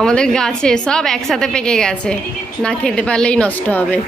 আমাদের গাছে সব একসাথে পেকে গেছে। না খেতে পারলেই নষ্ট হবে।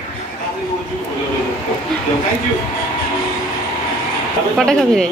কটা খাবি রে?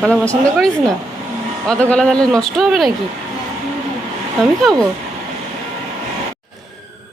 কলা পছন্দ করিস না? অত কলা তাহলে নষ্ট হবে নাকি? আমি খাব।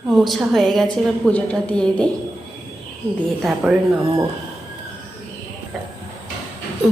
মোছা হয়ে গেছে, এবার পুজোটা দিয়ে দিই। দিয়ে তারপরে নামবো।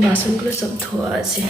বাসনগুলো সব ধোয়া আছে।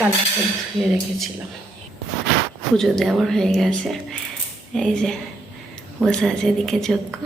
কালকে ধুয়ে রেখেছিলাম। পুজো আমার হয়ে গেছে। এই যে বসে আছে এদিকে যজ্ঞ,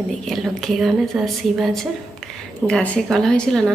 এদিকে লক্ষ্মী গণেশ আর শিব আছে। গাছে কলা হয়েছিল না?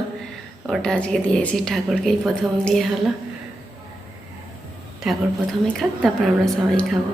ওটা আজকে দিয়েছি, ঠাকুরকেই প্রথম দিয়ে হলো। ঠাকুর প্রথমে খাক, তারপর আমরা সবাই খাব।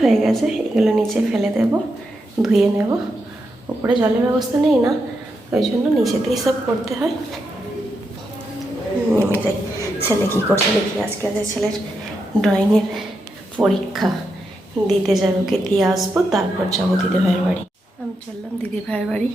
হয়ে গেছে, এগুলো নিচে ফেলে দেব, ধুয়ে নেব। উপরে জলের ব্যবস্থা নেই না, ওই জন্য নিচেতেই সব করতে হয়। নেমে যাই ছেলে কী করছে দেখি, আজকে আছে ছেলের ড্রয়িংয়ের পরীক্ষা। দিতে যাব, ওকে দিয়ে আসব, তারপর যাব দিদি ভাইয়ের বাড়ি। আমি চললাম দিদি ভাইয়ের বাড়ি।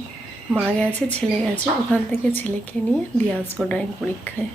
মা গেছে, ছেলে গেছে, ওখান থেকে ছেলেকে নিয়ে দিয়ে আসব ড্রয়িং পরীক্ষায়।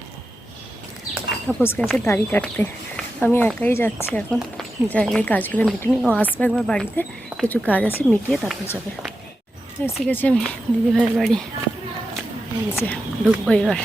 তাপস গেছে দাড়ি কাটতে। আমি একাই যাচ্ছি এখন। জায়গায় কাজগুলো মিটিয়ে নিই। ও আসবে একবার বাড়িতে, কিছু কাজ আছে, মিটিয়ে তারপর যাবে। এসে গেছি আমি, দিদিভাইয়ের বাড়ি। যে ঢুকবো এবার।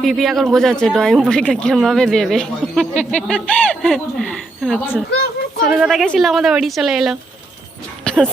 পিপি এখন বোঝাচ্ছে ড্রয়িং পরীক্ষা কিরমভাবে দেবে। আচ্ছা। ছোটো দাদা গেছিল আমাদের বাড়ি, চলে এলো।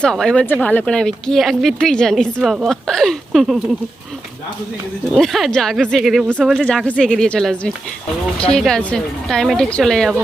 সবাই বলছে, ভালো করে আমি কি একবি তুই জানিস বাবা? যা খুশি এঁকে দিয়ে বুঝতে বলছে, যা খুশি এঁকে দিয়ে চলে আসবি। ঠিক আছে টাইমে ঠিক চলে যাব।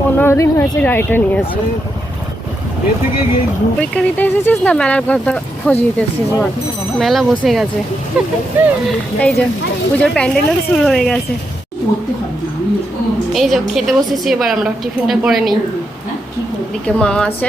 পনেরো দিন হয়েছে গাড়িটা নিয়ে আসব পরীক্ষা দিতে এসেছিস না? মেলার কথা খোঁজ নিতে এসেছিস? মেলা বসে গেছে। এই যে, পুজোর প্যান্ডেলও শুরু হয়ে গেছে। এই যে, খেতে বসেছি এবার আমরা। টিফিনটা করে নিই। এদিকে মা আছে,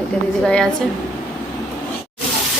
এদিকে দিদিভাই আছে।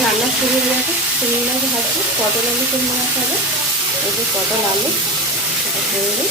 রান্না শুরু হয়ে গেছে। চিংড়ি মাছ ভাজছি, পটল আলু চিংড়ি মাছ হবে। এই যে পটল আলু দিই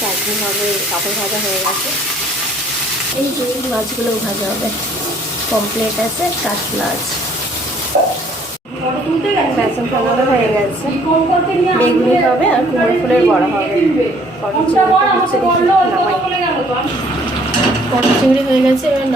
চাটনি হবে, কাপড় ভাজা হয়ে গেছে। এই যে মাছগুলো ভাজা হবে। কমপ্লিট আছে, কাতলা আছে। বেসন ফলানো হয়ে গেছে বেগুনি হবে আর ফুলের হবে। চিংড়ি হয়ে গেছে, এবার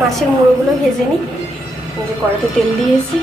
মাছের মুড়োগুলো ভেজে নিই। যে কড়াতে তেল দিয়েছি।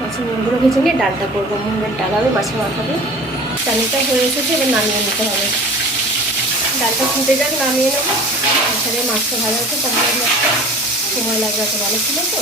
মাছের মুড়োগুলো ভেজে নিয়ে ডালটা করব। মুগের ডাল হবে, মাছের মাথা দিয়ে। চানিটা হয়ে এসেছে, এবার নামিয়ে নিতে হবে। ডালটা ফুটে যাক নামিয়ে নেব। এখানে মাছটা ভালো আছে মাছটা। সময় লাগবে এত ভালো ছিল তো।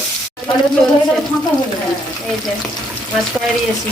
হ্যাঁ, এই যে মাছ করে দিয়েছি।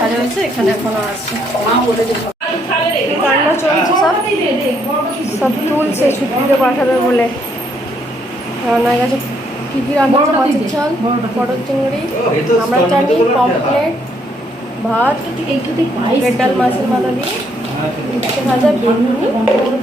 ভালো হয়েছে এখানে এখনও আছে। রান্না চলছে সব। সব তুলছে ছুটিতে পাঠাবে বলে। রান্না গেছে। কী কী রান্না হচ্ছে মাছের পটল চিংড়ি আমরা জানি পমপ্লেট ভাত ডাল মাছের মাথা দিয়ে। ইচ্ছে ভাজা বেগুনি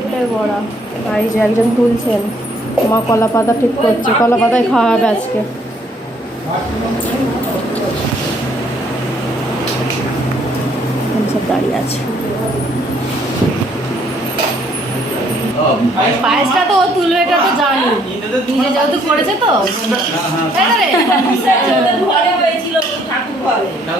ফুলের বড়া। আর এই যে একজন তুলছেন মা কলা পাতা ঠিক করছে কলা পাতায় খাওয়া হবে আজকে সব দাঁড়িয়ে আছে। পায়েসটা তো ও তুলবে এটা তো জানি। নিজে যেহেতু করেছে তো?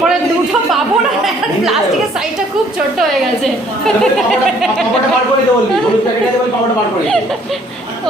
পরে দুটো পাবো না। প্লাস্টিকের সাইজটা খুব ছোট হয়ে গেছে।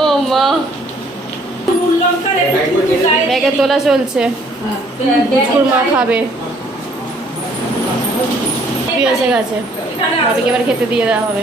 ও মা। ব্যাগে তোলা চলছে। কুকুর মা খাবে। এসে গেছে। ভাবিকে এবার খেতে দিয়ে দেওয়া হবে।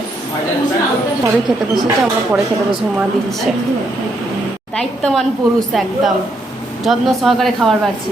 পরে খেতে বসেছে আমরা পরে খেতে বসবো মা দিচ্ছে। দায়িত্ববান পুরুষ একদম। যত্ন সহকারে খাবার পাচ্ছে।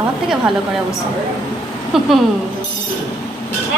আমার থেকে ভালো করে অবশ্য।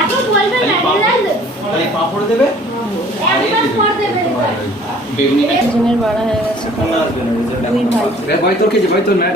এখন না রিলায়েন্স পাপড় দেবে? একবার পর দেবে। বেগুনি দুজনের বাড়া হয়ে গেছে। ভাই। ভাই তোর খেয়েছে ভাই তোর না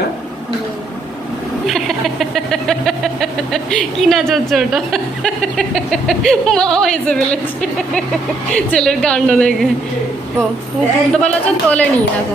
কি নাচ হচ্ছে ওটা? মাও এসে ফেলেছে। ছেলের কাণ্ড দেখে। ও তুমি তুলতে পারছ তোলে নি দেখো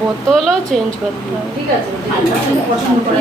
বোতলও চেঞ্জ করতে হবে।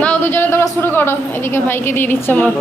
নাও দুজনে তোমরা শুরু করো। এদিকে ভাইকে দিয়ে দিচ্ছে আমার।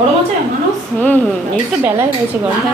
গরম আছে মানুষ হুম হুম এই তো বেলায় হয়েছে গরম না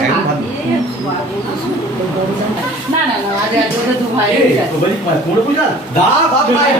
না না আজ আজ ওদের দু ভাই দা বাপ ভাই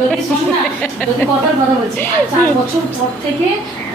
যদি শোন না যদি কথার কথা বলছি চার বছর পর থেকে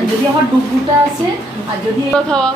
যদি আমার ডুবুটা আছে আর যদি খাওয়া।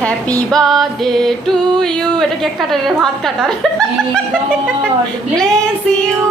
হ্যাপি বার্থডে টু ইউ এটা কেক কাটার ভাত কাটার? Bless you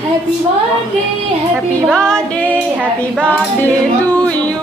happy birthday happy birthday happy birthday to you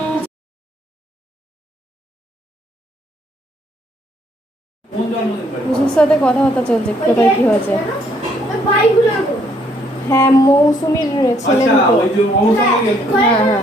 কুসুর সাথে কথাবার্তা চলছে কোথায় কি হয়েছে। হ্যাঁ মৌসুমির ছেলে আচ্ছা দুটো। ওই যে মৌসুমী হ্যাঁ, হ্যাঁ,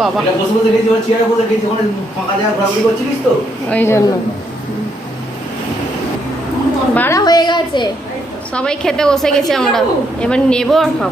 বাবা। বসে বসে গেছি চেয়ারে বসে গেছি ওখানে ফাঁকা জায়গা ঘোরাঘুরি করছিলিস তো? ওই জন্য। বাড়া হয়ে গেছে। সবাই খেতে বসে গেছে আমরা। এবার নেব আর খাব.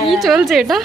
কি চলছে এটা?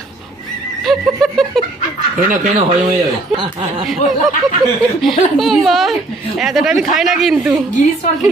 এতটা আমি খাই না কিন্তু।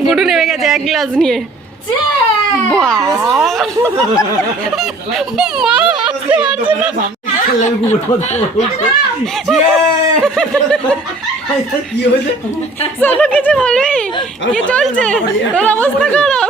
গুটু নেমে গেছে এক গ্লাস নিয়ে। কিছু বলবি? কি চলছে? তোর অবস্থা খারাপ?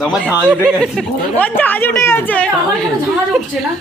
তোমার ধান উঠে গেছে। ওর ঝাঁজ উঠে গেছে। আমার ঝাঁজ উঠছে না?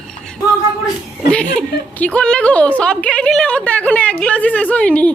কি করলে গো? সব খেয়ে নিলে আমার তো এখন এক গ্লাসই শেষ হয়নি।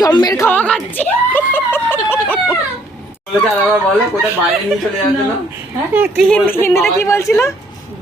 জম্মের খাওয়া খাচ্ছি। বলে আরেকবার বলো কোথায় বাইরে নিয়ে চলে যাচ্ছে না কি হিন্দি হিন্দিতে কি বলছিল?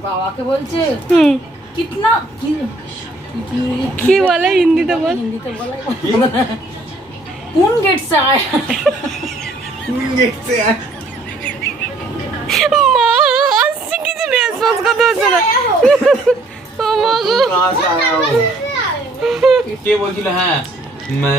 বাবাকে বলছে হুম। কিতনা কি বলে হিন্দিতে বল? হিন্দিতে বলা। কোন গেট সে আয়া? মা করতে হচ্ছে না কে বলছিল হ্যাঁ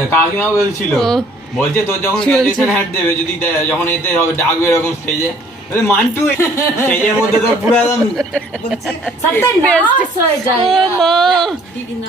কাকিমা বলছিল। বলছে তোর যখন। গ্রাজুয়েশন হ্যাট দেবে যদি যখন এতে হবে ডাকবে এরকম স্টেজে মান্টু স্টেজের মধ্যে তো পুরো একদম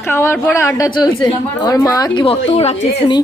খাওয়ার পর আড্ডা চলছে। ওর মা কি বক্তব্য রাখছে শুনি।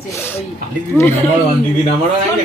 দিদি আরে,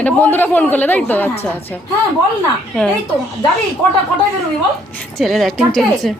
এটা বন্ধুরা ফোন করলে তাই তো? আচ্ছা আচ্ছা। হ্যাঁ বল না। হ্যাঁ। এই তো যাবি কটা কটায় বেরোবি বল? ছেলের অ্যাক্টিং? চলছে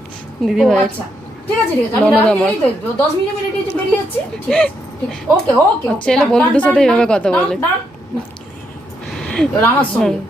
দিদি ভাই আচ্ছা। ঠিক আছে ঠিক আছে আমি। এই তো দশ মিনিট মিনিটে একটু বেরিয়ে যাচ্ছি ঠিক আছে ঠিক আছে। ওকে ওকে ছেলে বন্ধুদের সাথে এইভাবে কথা বলে। এবার আমার সঙ্গে।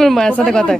ওর মায়ের সাথে কথা।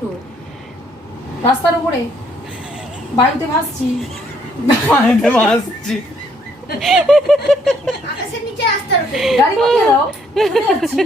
রাস্তার উপরে। বায়ুতে ভাসছি। আসছি আকাশের নিচে রাস্তার উপরে। গাড়ি পাঠিয়ে দাও। চলে যাচ্ছি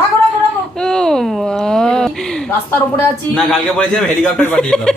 রাখো রাখো রাখো ও মা। রাস্তার উপরে আছি। না কালকে বলেছিলাম হেলিকপ্টার পাঠিয়ে দাও।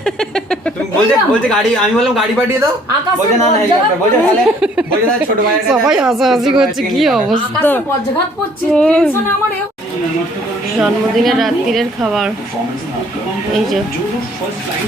তুমি বলছে বলছে গাড়ি আমি বললাম গাড়ি পাঠিয়ে দাও। বলছে না না হেলিকপ্টার বলছে তাহলে বলছে তাহলে ছোট ভাইয়ের সবাই হাসাহাসি করছে কি অবস্থা? জন্মদিনের রাত্রিরের খাবার। এই যে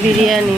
বিরিয়ানি।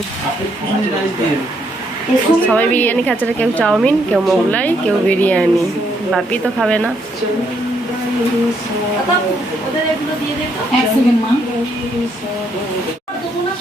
সবাই বিরিয়ানি খাচ্ছে না কেউ চাউমিন কেউ মোগলাই কেউ বিরিয়ানি। বাপি তো খাবে না।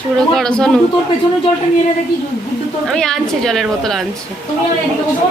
শুরু করো শোনো তোর পেছনে জলটা নিয়ে রে দেখি গুড্ডু তোর আমি আনছি জলের বোতল আনছি। তুমি আর এদিকে বসো।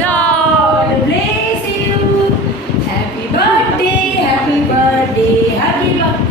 যাও bless you. Happy birthday, happy birthday, happy birthday.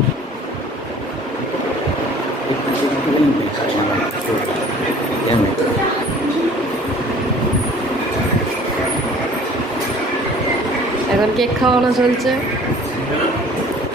এখন কেক খাওয়ানো চলছে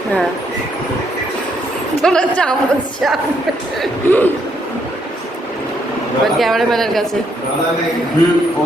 হ্যাঁ তোরা চামচ চাপ ক্যামেরাম্যানের কাছে হুম ও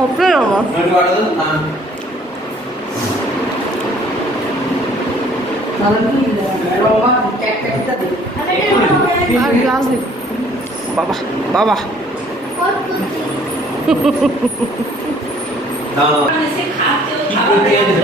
আপনার আমার আর গ্লাস দিন বাবা বাবা। ফট করছি দাও কি করতে গেছে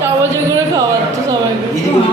চামচে করে খাওয়াচ্ছে সবাইকে। দিদি বলি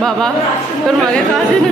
বাবা, তোর মাকে খাওয়াচ্ছে না?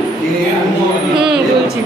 হুম, বলছি।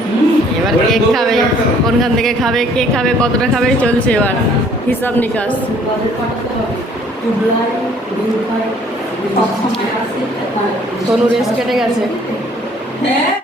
এবার কেক খাবে? কোনখান থেকে খাবে? কে খাবে? কতটা খাবে? চলছে এবার। হিসাব নিকাশ। তনু রেস্ট কেটে গেছে।